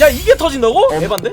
야 이게 터진다고? 어. 에반데?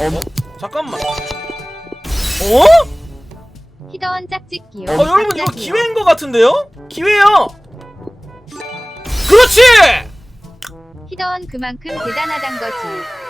어? 잠깐만 어? 히더원 짝짓기요. 어 여러분 이거 기회인 것 같은데요? 기회요 그렇지! 히더원 그만큼 대단하단 거지.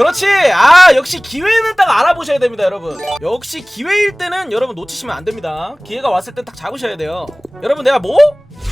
그렇지 아 역시 기회는 딱 알아보셔야 됩니다 여러분 역시 기회일 때는 여러분 놓치시면 안 됩니다 기회가 왔을 땐 딱 잡으셔야 돼요 여러분 내가 뭐?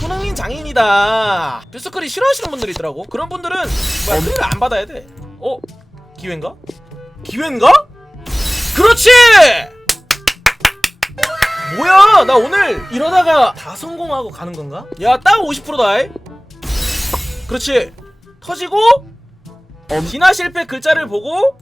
손흥민 장인이다 듀스클이 싫어하시는 분들이 있더라고 그런 분들은 뭐야 큰일 안 받아야 돼 어? 기회인가? 기회인가? 그렇지! 뭐야 나 오늘 이러다가 다 성공하고 가는 건가? 야 딱 50%다 그렇지 터지고 엄. 진화 실패 글자를 보고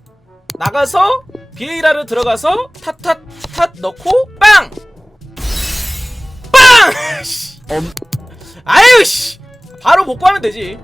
나가서 비에이라를 들어가서 탓탓 탓 넣고 빵! 빵! 씨. 엄. 아유 씨 바로 복구하면 되지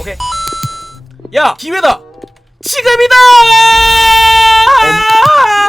오케이 야 기회다 지금이다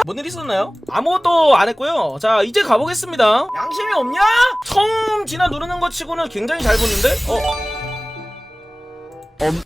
뭔일 있었나요? 아무것도 안 했고요 자 이제 가보겠습니다 양심이 없냐? 처음 진화 누르는 것 치고는 굉장히 잘 붙는데? 어? 엄.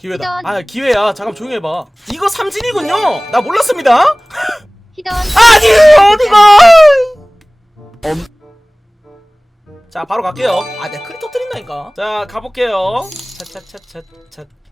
기회다. 아 기회야. 잠깐 조용히 해봐. 이거 삼진이군요. 나 몰랐습니다. 아니 어디가? 엄. 자 바로 갈게요. 아 내가 크리 터뜨린다니까. 자 가볼게요. 차차차차차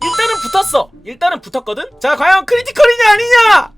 일단은 붙었어. 일단은 붙었거든? 자 과연 크리티컬이냐 아니냐?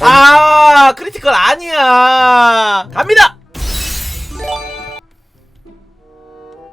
아 크리티컬 아니야. 갑니다!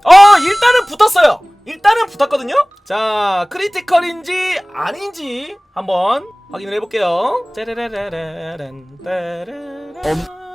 어 일단은 붙었어요 일단은 붙었거든요 자 크리티컬인지 아닌지 한번 확인을 해볼게요 짜라라라란 따라란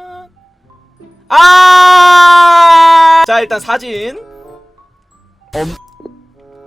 아! 자, 일단 사진. 엄.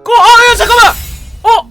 고! 어, 야, 잠깐만! 어!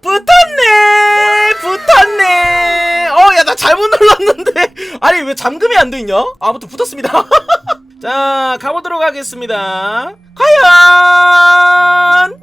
붙었네! 붙었네! 어, 야, 나 잘못 눌렀는데. 아니, 왜 잠금이 안 돼 있냐? 아무튼 붙었습니다. 자, 가보도록 하겠습니다. 과연!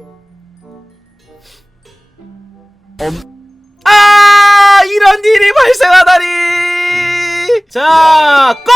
엄. 아! 이런 일이 발생하다니! 자, 고!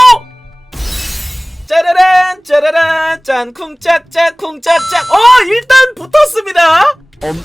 짜라란 짜라란 짠 쿵짝짝 쿵짝짝 어 일단 붙었습니다 엄.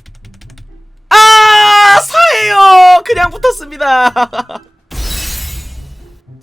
아 사예요 그냥 붙었습니다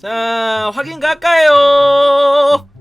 자 확인 갈까요 쿵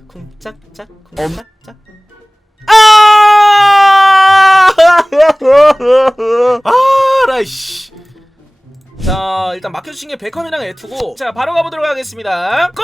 짝짝? 쿵짝짝? 아! 아라이씨. 자 일단 막혀주신 게 베컴이랑 에투고. 자 바로 가보도록 하겠습니다. 고!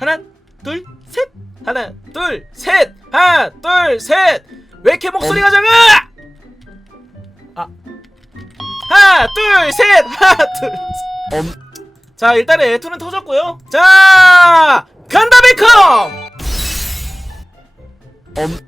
하나 둘셋! 하나 둘셋! 하나 둘셋! 왜 이렇게 목소리가 작아? 아. 하나 둘셋! 하나 엄. 둘자 일단은 에투는 터졌고요. 자 간다 베컴! 엄.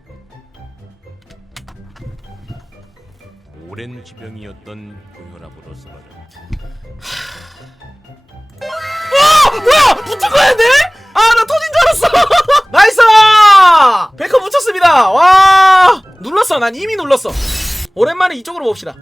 오랜 지병이었던 고혈압으로 쓰러져 뭐야! 붙은 거였네? 아 나 터진 줄 알았어. 나이스! 베컴 붙였습니다. 와! 눌렀어. 난 이미 눌렀어. 오랜만에 이쪽으로 봅시다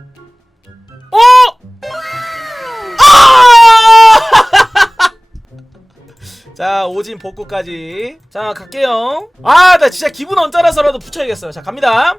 자 오진 복구까지. 자 갈게요. 아 나 진짜 기분 언짢아서라도 붙여야겠어요. 자 갑니다.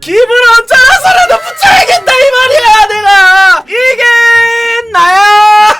기분 언짢아서라도 붙여야겠다 이 말이야 내가. 이게 나야.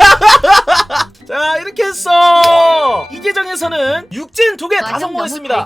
자 이렇게 해서 이 계정에서는 육진 두 개 다 성공했습니다